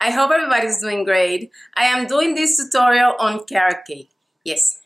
I hope everybody's doing great. I am doing this tutorial on carrot cake. Yes,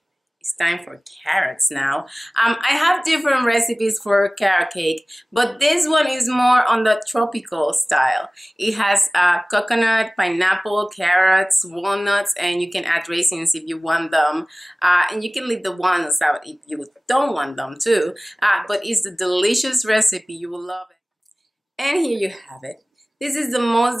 it's time for carrots now. Um, I have different recipes for carrot cake, but this one is more on the tropical style. It has uh, coconut, pineapple, carrots, walnuts, and you can add raisins if you want them. Uh, and you can leave the walnuts out if you don't want them too. Uh, but it's a delicious recipe. You will love it. And here you have it. This is the most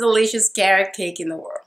delicious carrot cake in the world.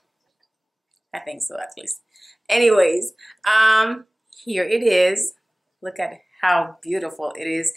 I think so at least. Anyways, um, here it is. Look at how beautiful it is.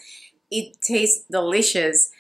It tastes delicious.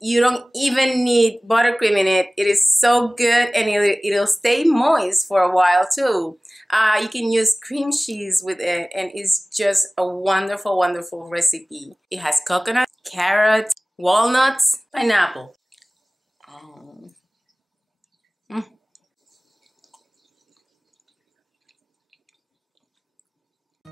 You don't even need buttercream in it. It is so good and it'll, it'll stay moist for a while too. Uh, you can use cream cheese with it and it's just a wonderful, wonderful recipe. It has coconut, carrots, walnuts, pineapple.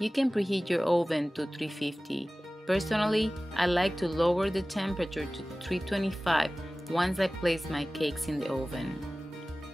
You can preheat your oven to 350. Personally, I like to lower the temperature to 325 once I place my cakes in the oven.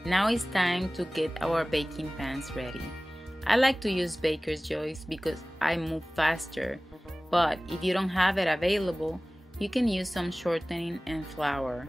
Now it's time to get our baking pans ready. I like to use Baker's Choice because I move faster, but if you don't have it available, you can use some shortening and flour.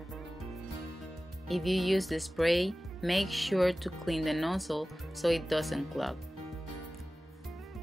If you use the spray, make sure to clean the nozzle so it doesn't clog.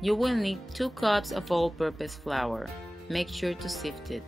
You will need 2 cups of all-purpose flour. Make sure to sift it.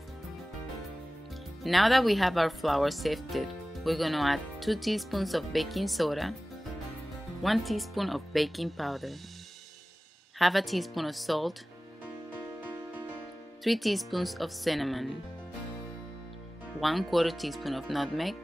Now that we have our flour sifted, we're going to add 2 teaspoons of baking soda, 1 teaspoon of baking powder, half a teaspoon of salt, 3 teaspoons of cinnamon, 1 quarter teaspoon of nutmeg,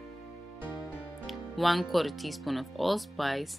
1 quarter teaspoon of allspice,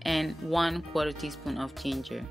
and 1 quarter teaspoon of ginger.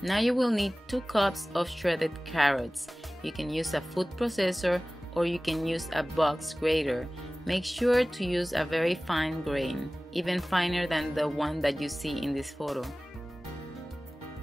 Now you will need 2 cups of shredded carrots. You can use a food processor or you can use a box grater. Make sure to use a very fine grain, even finer than the one that you see in this photo.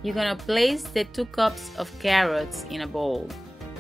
You're gonna place the 2 cups of carrots in a bowl.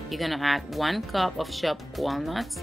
You're gonna add 1 cup of chopped walnuts,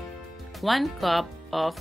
1 cup of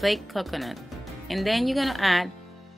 flaked coconut, and then you're gonna add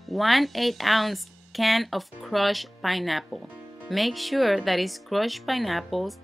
1 8 ounce can of crushed pineapple. Make sure that it's crushed pineapples,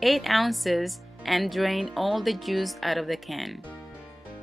8 ounces, and drain all the juice out of the can.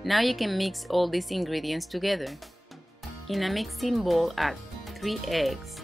Now you can mix all these ingredients together. In a mixing bowl add 3 eggs,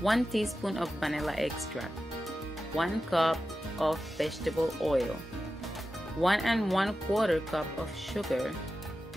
1 teaspoon of vanilla extract, 1 cup of vegetable oil, 1 and 1 quarter cup of sugar,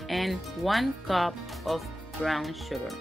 and 1 cup of brown sugar.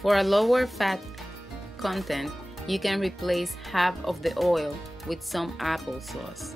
For a lower fat content, you can replace half of the oil with some applesauce.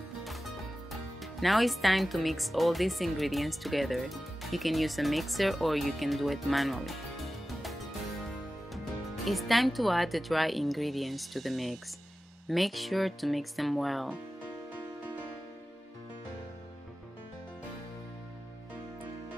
Now it's time to mix all these ingredients together. You can use a mixer or you can do it manually. It's time to add the dry ingredients to the mix. Make sure to mix them well.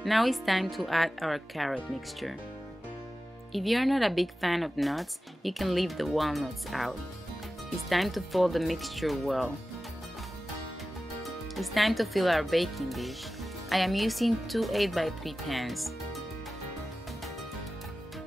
Now it's time to add our carrot mixture. If you're not a big fan of nuts, you can leave the walnuts out. It's time to fold the mixture well. It's time to fill our baking dish. I am using two 8x3 pans.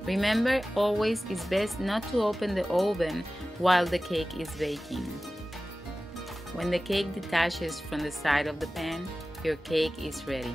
Remember, always it's best not to open the oven while the cake is baking. When the cake detaches from the side of the pan, your cake is ready.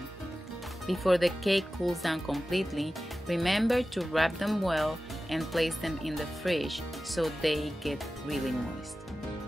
Before the cake cools down completely, remember to wrap them well and place them in the fridge so they get really moist.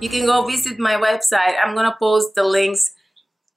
You can go visit my website. I'm gonna post the links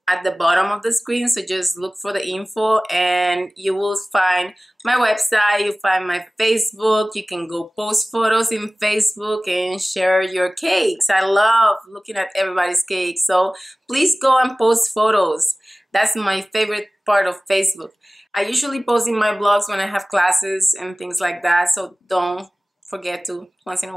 at the bottom of the screen so just look for the info and you will find my website you find my facebook you can go post photos in facebook and share your cakes i love looking at everybody's cake so please go and post photos that's my favorite part of facebook i usually post in my blogs when i have classes and things like that so don't forget to once in a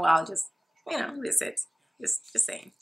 while just you know visit just just saying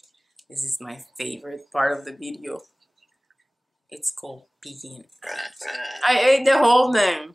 this is my favorite part of the video it's called peeing. I ate the whole thing.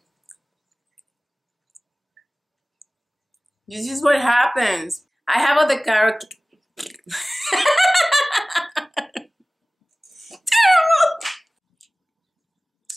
This is what happens. I have all the carrot.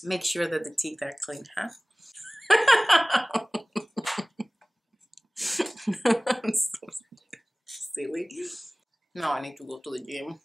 Make sure that the teeth are clean, huh? so silly. Now I need to go to the gym.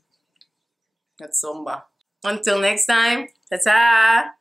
That's Zumba. Until next time, ta-ta!